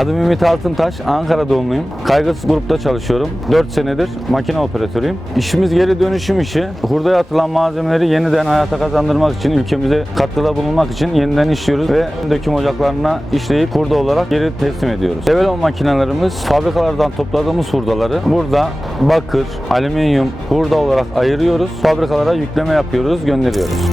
Adım Ümit Altıntaş, Ankara doğumluyum. Kaygısız grupta çalışıyorum. 4 senedir makine operatörüyüm. İşimiz geri dönüşüm işi. Hurdaya atılan malzemeleri yeniden hayata kazandırmak için, ülkemize katkıda bulunmak için yeniden işliyoruz ve döküm ocaklarına işleyip hurda olarak geri teslim ediyoruz. Develon makinelerimiz fabrikalardan topladığımız hurdaları burada bakır, alüminyum hurda olarak ayırıyoruz. Fabrikalara yükleme yapıyoruz, gönderiyoruz.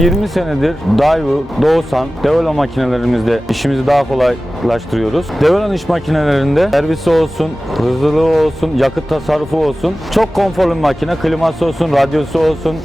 20 senedir Daewoo, Doosan, Develon makinelerimizde işimizi daha kolaylaştırıyoruz. Develon iş makinelerinde servisi olsun, hızlılığı olsun, yakıt tasarrufu olsun. Çok konforlu bir makine. Kliması olsun, radyosu olsun.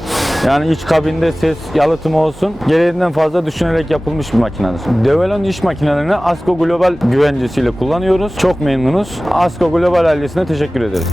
Yani iç kabinde ses yalıtımı olsun. Gereğinden fazla düşünerek yapılmış bir makinedir. Develon iş makinelerini Asko Global güvencesiyle kullanıyoruz. Çok memnunuz. Asko Global ailesine teşekkür ederiz.